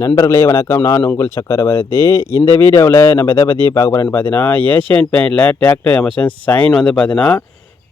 நண்பர்களே வணக்கம். நான் உங்கள் சக்கரவர்த்தி. இந்த வீடியோவில் நம்ம எதை பற்றி பார்க்க போகிறோன்னு பார்த்தீங்கன்னா ஏஷியன் பெயிண்டில் டிராக்டர் எமர்ஷன் சைன் வந்து பார்த்தீங்கன்னா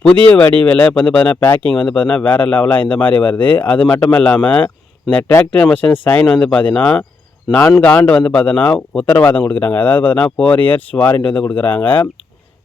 புதிய வடிவில் இப்போ வந்து பார்த்தீங்கன்னா பேக்கிங் வந்து பார்த்தீங்கன்னா வேறு லெவலாக இந்த மாதிரி வருது. அது மட்டும் இல்லாமல் இந்த டிராக்டர் எமர்ஷன் சைன் வந்து பார்த்தீங்கன்னா நான்கு ஆண்டு வந்து பார்த்தீங்கன்னா உத்தரவாதம் கொடுக்குறாங்க. அதாவது பார்த்தீங்கன்னா ஃபோர் இயர்ஸ் வாரண்டி வந்து கொடுக்குறாங்க.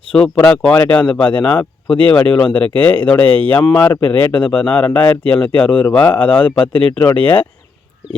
சூப்பராக குவாலிட்டியாக வந்து பார்த்தீங்கன்னா புதிய வடிவில் வந்திருக்கு. இதோடைய எம்ஆர்பி ரேட் வந்து பார்த்தீங்கன்னா ரெண்டாயிரத்தி எழுநூற்றி அறுபது ரூபா அதாவது பத்து லிட்டருடைய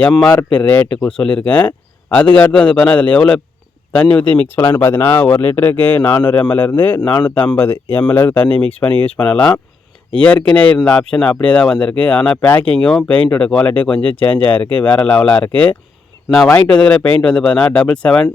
எம்ஆர்பி ரேட்டுக்கு சொல்லியிருக்கேன். அதுக்கு அடுத்து வந்து பார்த்தீங்கன்னா இதில் எவ்வளோ தண்ணி ஊற்றி மிக்ஸ் பண்ணலான்னு பார்த்தீங்கன்னா ஒரு லிட்டருக்கு நானூறு எம்எல்லேருந்து நானூற்றம்பது எம்எல்ஏருக்கு தண்ணி மிக்ஸ் பண்ணி யூஸ் பண்ணலாம். ஏற்கனவே இருந்த ஆப்ஷன் அப்படியே தான் வந்திருக்கு. ஆனால் பேக்கிங்கும் பெயிண்ட்டோட குவாலிட்டியும் கொஞ்சம் சேஞ்ச் ஆகிருக்கு வேறு லெவலாக இருக்குது நான் வாங்கிட்டு வந்துக்கிற பெயிண்ட் வந்து பார்த்தீங்கன்னா டபுள் செவன்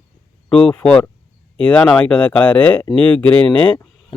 டூ ஃபோர் இதுதான் நான் வாங்கிட்டு வந்த கலரு நியூ க்ரீனு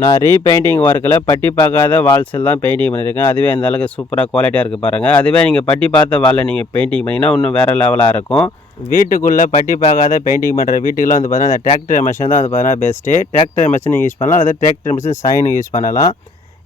நான் ரீபெயிண்டிங் ஒர்க்கில் பட்டி பார்க்காத வால்ஸில் தான் பெயிண்டிங் பண்ணியிருக்கேன். அதுவே அந்த அளவுக்கு சூப்பராக குவாலிட்டியாக இருக்குது பாருங்கள் அதுவே நீங்கள் பட்டி பார்த்த வாலில் நீங்கள் பெயிண்டிங் பண்ணிங்கன்னா இன்னும் வேறு லெவலாக இருக்கும். வீட்டுக்குள்ளே பட்டி பார்க்காத பெயிண்டிங் பண்ணுற வீட்டுக்குலாம் வந்து பார்த்தீங்கன்னா அந்த டிராக்டர் மிஷின் தான் வந்து பார்த்தீங்கன்னா பெஸ்ட்டு டிராக்டர் மிஷின் யூஸ் பண்ணலாம். அல்லது டிராக்டர் மிஷின் சைன் யூஸ் பண்ணலாம்.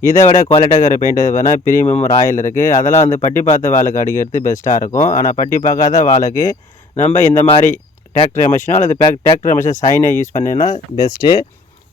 இதை விட குவாலிட்டியாக இருக்கிற பெயிண்ட் வந்து பார்த்தீங்கன்னா ப்ரீமியம் ராயல் இருக்குது அதெல்லாம் வந்து பட்டி பார்த்த வாளுக்கு அடிக்கிறது பெஸ்ட்டாக இருக்கும். ஆனால் பட்டி பார்க்காத வாளுக்கு நம்ம இந்த மாதிரி டிராக்டர் மிஷினோ அல்லது பேக் டிராக்டர் மிஷின் சைனை யூஸ் பண்ணினா பெஸ்ட்டு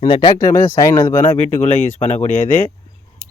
இந்த டிராக்டர் மிஷின் சைன் வந்து பார்த்தீங்கன்னா வீட்டுக்குள்ளே யூஸ் பண்ணக்கூடியது.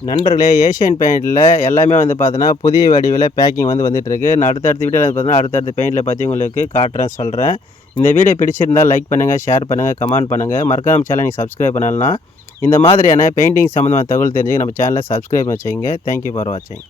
நண்பர்களே ஏஷியன் பெயிண்டில் எல்லாமே வந்து பார்த்தீங்கன்னா புதிய வடிவில் பேக்கிங் வந்து வந்துட்டுருக்கு. நான் அடுத்தடுத்த வீடியோவில் வந்து பார்த்தீங்கன்னா அடுத்தடுத்த பெயிண்டில் பற்றி உங்களுக்கு காட்டுறேன் சொல்கிறேன் இந்த வீடியோ பிடிச்சிருந்தால் லைக் பண்ணுங்கள் ஷேர் பண்ணுங்கள் கமெண்ட் பண்ணுங்கள் மறக்காம சேனல் நீங்கள் சப்ஸ்கிரைப் பண்ணலாம் இந்த மாதிரியான பெயிண்டிங் சம்மந்தமான தகவல் தெரிஞ்சுக்க நம்ம சேனலை சப்ஸ்கிரைப் வச்சுங்க தேங்க்யூ ஃபார் வாட்சிங்